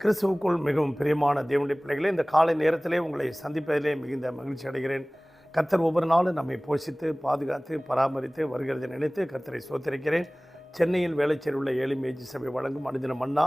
கிறிஸ்துவுக்குள் மிகவும் பிரியமான தேவனுடைய பிள்ளைகளே இந்த காலை நேரத்திலே உங்களை சந்திப்பதிலே மிகுந்த மகிழ்ச்சி அடைகிறேன். கர்த்தர் ஒவ்வொரு நாளும் நம்மை போஷித்து பாதுகாத்து பராமரித்து வருகிறதை நினைத்து கர்த்தரை சோத்தரிக்கிறேன் சென்னையில் வேலைச்சேரி உள்ள ஏழு மேஜி சபை வழங்கும் அனுதினம் அண்ணா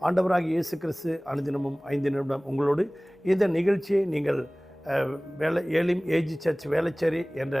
ஆண்டவராக இயேசு கிறிஸ்து அனுதினமும் ஐந்து நிமிடம் உங்களோடு இந்த நிகழ்ச்சியை நீங்கள் வேலை ஏழிம் ஏஜி சர்ச் வேலைச்சேரி என்ற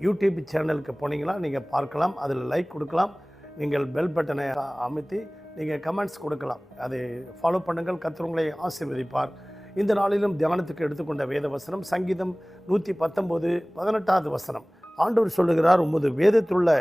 யூடியூப் சேனலுக்கு போனீங்கன்னா நீங்கள் பார்க்கலாம் அதில் லைக் கொடுக்கலாம் நீங்கள் பெல் பட்டனை அமைத்து நீங்கள் கமெண்ட்ஸ் கொடுக்கலாம். அதை ஃபாலோ பண்ணுங்கள் கர்த்தர் உங்களை ஆசீர்வதிப்பார். இந்த நாளிலும் தியானத்துக்கு எடுத்துக்கொண்ட வேத வசனம் சங்கீதம் நூற்றி பத்தொம்போது பதினெட்டாவது வசனம். ஆண்டவர் சொல்லுகிறார் உமது வேதத்திலுள்ள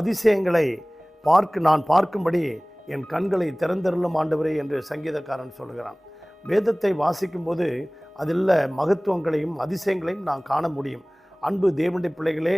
அதிசயங்களை பார்க்க நான் பார்க்கும்படி என் கண்களை திறந்தருளும் ஆண்டவரே என்று சங்கீதக்காரன் சொல்லுகிறான். வேதத்தை வாசிக்கும்போது அதில் மகத்துவங்களையும் அதிசயங்களையும் நான் காண முடியும். அன்பு தேவனுடைய பிள்ளைகளே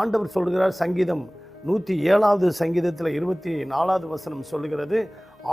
ஆண்டவர் சொல்கிறார் சங்கீதம் நூற்றி ஏழாவது சங்கீதத்தில் இருபத்தி நாலாவது வசனம் சொல்லுகிறது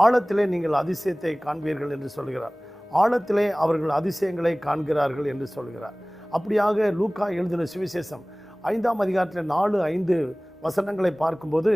ஆழத்திலே நீங்கள் அதிசயத்தை காண்பீர்கள் என்று சொல்கிறார் ஆழத்திலே அவர்கள் அதிசயங்களை காண்கிறார்கள் என்று சொல்கிறார் அப்படியாக லூக்கா எழுதின சுவிசேஷம் ஐந்தாம் அதிகாரத்தில் நாலு ஐந்து வசனங்களை பார்க்கும்போது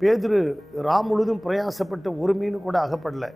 பேதுரு ராம் முழுதும் பிரயாசப்பட்டு ஒரு மீன் கூட அகப்படலை.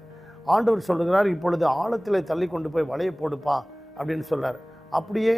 ஆண்டவர் சொல்லுகிறார் இப்பொழுது ஆழத்தில் தள்ளி கொண்டு போய் வலையை போடுப்பா அப்படின்னு சொல்கிறார் அப்படியே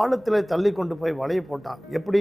ஆழத்தில் தள்ளி கொண்டு போய் வலையை போட்டான். எப்படி?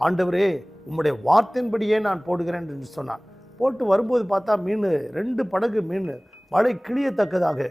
ஆண்டவரே உம்முடைய வார்த்தையின்படியே நான் போடுகிறேன் என்று சொன்னான். போட்டு வரும்போது பார்த்தா மீன் ரெண்டு படகு மீன் வலை கிளியத்தக்கதாக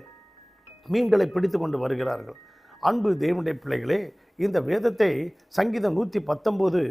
மீன்களை பிடித்து கொண்டு வருகிறார்கள். அன்பு தேவனுடைய பிள்ளைகளே இந்த வேதத்தை சங்கீதம் நூற்றி பத்தொம்போது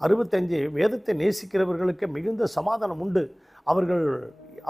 அறுபத்தஞ்சு வேதத்தை நேசிக்கிறவர்களுக்கு மிகுந்த சமாதானம் உண்டு. அவர்கள்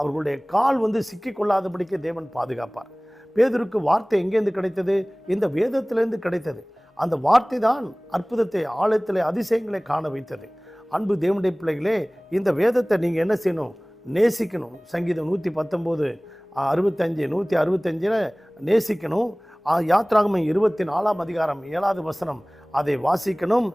அவர்களுடைய கால் வந்து சிக்கிக்கொள்ளாதபடிக்கு தேவன் பாதுகாப்பார். பேதருக்கு வார்த்தை எங்கேருந்து கிடைத்தது? இந்த வேதத்திலேருந்து கிடைத்தது. அந்த வார்த்தை தான் அற்புதத்தை ஆழத்தில் அதிசயங்களை காண வைத்தது. அன்பு தேவனுடைய பிள்ளைகளே இந்த வேதத்தை நீங்கள் என்ன செய்யணும்? நேசிக்கணும். சங்கீதம் நூற்றி பத்தொம்போது அறுபத்தஞ்சு நூற்றி அறுபத்தஞ்சில் நேசிக்கணும். ஆ, யாத்ராகமம் இருபத்தி நாலாம் அதிகாரம் ஏழாவது வசனம். அதை வாசிக்கணும்.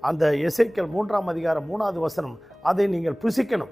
அந்த இசைக்கல் மூன்றாம் அதிகாரம் மூணாவது வசனம். அதை நீங்கள் புசிக்கணும்.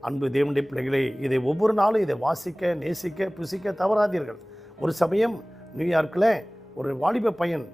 அன்பு தேவனுடைய பிள்ளைகளே இதை ஒவ்வொரு நாளும் இதை வாசிக்க நேசிக்க புசிக்க தவறாதீர்கள். ஒரு சமயம் நியூயார்க்கில் ஒரு வாலிப பையன்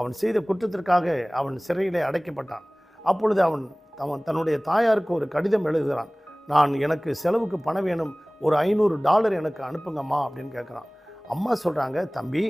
அவன் செய்த குற்றத்திற்காக அவன் சிறையிலே அடைக்கப்பட்டான். அப்பொழுது அவன் அவன் தன்னுடைய தாயாருக்கு ஒரு கடிதம் எழுதுகிறான். நான் எனக்கு செலவுக்கு பணம் வேணும் ஒரு ஐநூறு டாலர் எனக்கு அனுப்புங்கம்மா அப்படின்னு கேட்குறான். அம்மா சொல்கிறாங்க தம்பி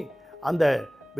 அந்த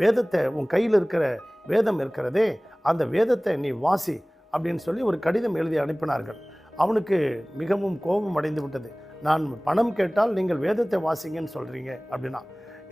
வேதத்தை உன் கையில் இருக்கிற வேதம் இருக்கிறதே அந்த வேதத்தை நீ வாசி அப்படின்னு சொல்லி ஒரு கடிதம் எழுதி அனுப்பினார்கள். அவனுக்கு மிகவும் கோபம் அடைந்து விட்டது. நான் பணம் கேட்டால் நீங்கள் வேதத்தை வாசிங்கன்னு சொல்கிறீங்க அப்படின்னா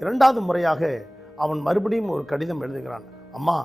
இரண்டாவது முறையாக அவன் மறுபடியும் ஒரு கடிதம் எழுதுகிறான். அம்மா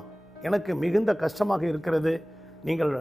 எனக்கு மிகுந்த கஷ்டமாக இருக்கிறது. நீங்கள்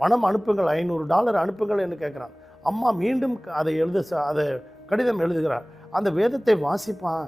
பணம் அனுப்புங்கள் ஐநூறு டாலர் அனுப்புங்கள் என்று கேட்குறான். அம்மா மீண்டும் அதை எழுத அதை கடிதம் எழுதுகிறார். அந்த வேதத்தை வாசிப்பான்.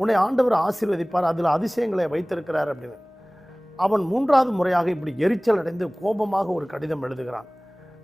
உன்னை ஆண்டவர் ஆசீர்வதிப்பார் அதில் அதிசயங்களை வைத்திருக்கிறார் அப்படின்னு. அவன் மூன்றாவது முறையாக இப்படி எரிச்சல் அடைந்து கோபமாக ஒரு கடிதம் எழுதுகிறான்.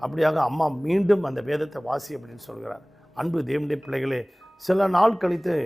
அப்படியாக அம்மா மீண்டும் அந்த வேதத்தை வாசி அப்படின்னு சொல்கிறார். அன்பு தேவனுடைய பிள்ளைகளே சில நாள் கழித்து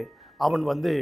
அவன் வந்து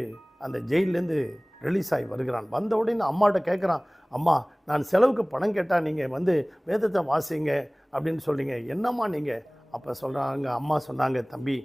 அந்த ஜெயிலேருந்து ரிலீஸ் ஆகி வருகிறான். வந்த உடனே அம்மாட்ட கேட்குறான் அம்மா நான் செலவுக்கு பணம் கேட்டால் நீங்கள் வந்து வேதத்தை வாசிங்க அப்படின்னு சொல்கிறீங்க என்னம்மா நீங்கள் அப்போ சொல்கிறாங்க அம்மா சொன்னாங்க தம்பி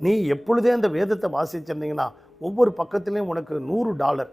நீ எப்பொழுதே அந்த வேதத்தை வாசிச்சிருந்தீங்கன்னா ஒவ்வொரு பக்கத்துலேயும் உனக்கு நூறு டாலர்.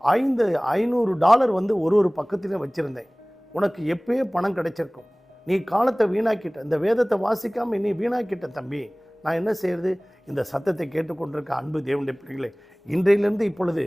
ஐந்து ஐநூறு டாலர் வந்து ஒரு ஒரு பக்கத்துலேயும் வச்சுருந்தேன். உனக்கு எப்பயே பணம் கிடைச்சிருக்கும். நீ காலத்தை வீணாக்கிட்ட இந்த வேதத்தை வாசிக்காமல் நீ வீணாக்கிட்ட தம்பி. நான் என்ன செய்கிறது இந்த சத்தத்தை கேட்டுக்கொண்டிருக்க அன்பு தேவனுடைய பிள்ளைகளே இன்றையிலிருந்து இப்பொழுது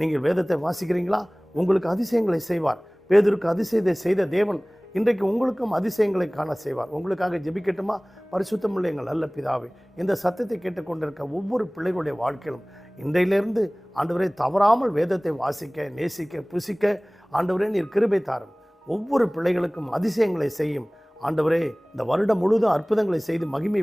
நீங்கள் வேதத்தை வாசிக்கிறீங்களா? உங்களுக்கு அதிசயங்களை செய்வார். பேதருக்கு அதிசயத்தை செய்த தேவன் இன்றைக்கு உங்களுக்கும் அதிசயங்களை காண செய்வார். உங்களுக்காக ஜெபிக்கட்டுமா? பரிசுத்தமுள்ள எங்கள் நல்ல பிதாவே இந்த சத்தத்தை கேட்டுக்கொண்டிருக்க ஒவ்வொரு பிள்ளைகளுடைய வாழ்க்கையிலும் இன்றையிலிருந்து ஆண்டவரே தவறாமல் வேதத்தை வாசிக்க நேசிக்க புசிக்க ஆண்டவரே நீர் கிருபை தாரும். ஒவ்வொரு பிள்ளைகளுக்கும் அதிசயங்களை செய்யும். ஆண்டவரே இந்த வருடம் முழுவதும் அற்புதங்களை செய்து மகிமை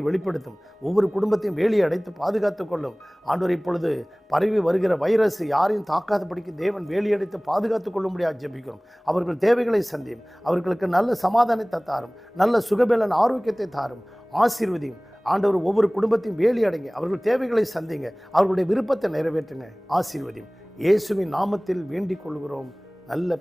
வெளிப்படுத்தும். ஒவ்வொரு குடும்பத்தையும் வேலியை அடைத்து பாதுகாத்துக் கொள்ளும். ஆண்டவர் இப்பொழுது பரவி வருகிற வைரஸ் யாரையும் தாக்காதபடிக்கு தேவன் வேலியடைத்து பாதுகாத்துக் கொள்ளும்படியாக ஜெபிக்கிறோம். அவர்கள் தேவைகளை சந்தியும். அவர்களுக்கு நல்ல சமாதானத்தை தாரும். நல்ல சுகபேலன் ஆரோக்கியத்தை தாரும். ஆசீர்வதியும். ஆண்டவர் ஒவ்வொரு குடும்பத்தையும் வேலி அடைங்க. அவர்கள் தேவைகளை சந்திங்க. அவர்களுடைய விருப்பத்தை நிறைவேற்றுங்க. ஆசீர்வதியும். இயேசுவின் நாமத்தில் வேண்டிக் கொள்கிறோம். நல்ல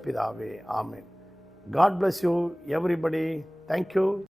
பிதாவே. Amen. God bless you everybody Thank you.